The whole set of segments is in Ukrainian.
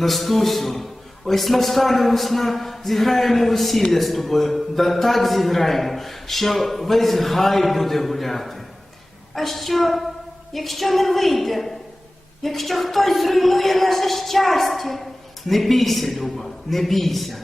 Настусю, ось настане весна, зіграємо весілля з тобою, да так зіграємо, що весь гай буде гуляти. А що, якщо не вийде? Якщо хтось зруйнує наше щастя? Не бійся, Люба, не бійся.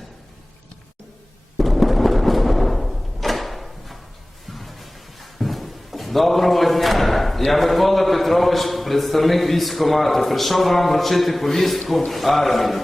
Доброго дня! Я Микола Петрович, представник військкомату. Прийшов вам вручити повістку армії.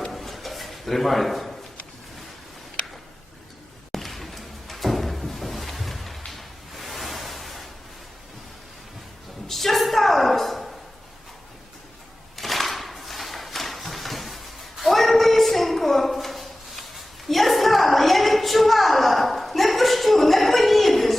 Тримайте. Що сталося? Ой, лисенько, я знала, я відчувала. Не пущу, не поїдеш.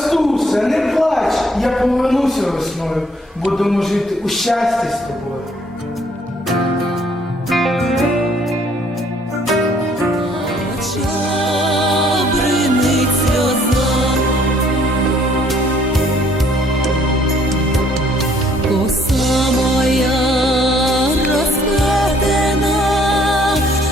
Настуся, не плач, я повернуся весною, будемо жити у щасті з тобою. Бринить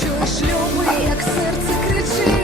Чуєш, любий, як серце кричить,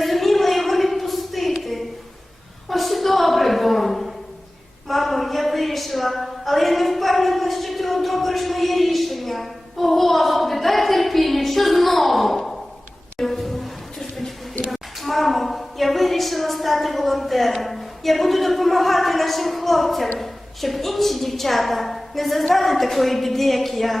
волонтером. Я буду допомагати нашим хлопцям, щоб інші дівчата не зазнали такої біди, як я.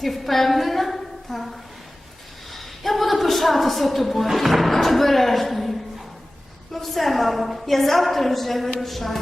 Ти впевнена? Так. Я буду пишатися тобою, ти будь обережною. Ну все, мамо, я завтра вже вирушаю.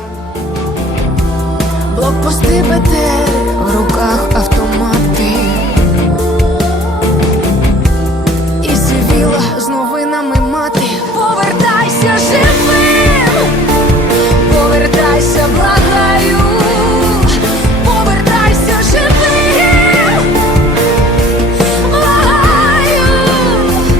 Блокпости БТР, в руках автомати.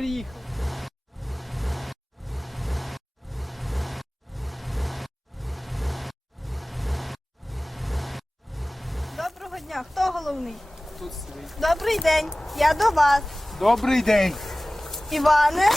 Приїхав? Доброго дня, хто головний? Тут Добрий день, я до вас. Добрий день. Іване,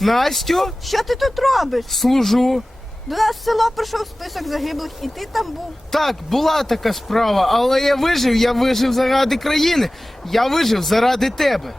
Настю, що ти тут робиш? служу. До нас в село прийшов список загиблих, і ти там був. Так, була така справа, але я вижив, я вижив заради країни. Я вижив заради тебе.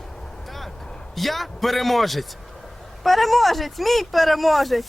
Я переможець. Переможець, мій переможець.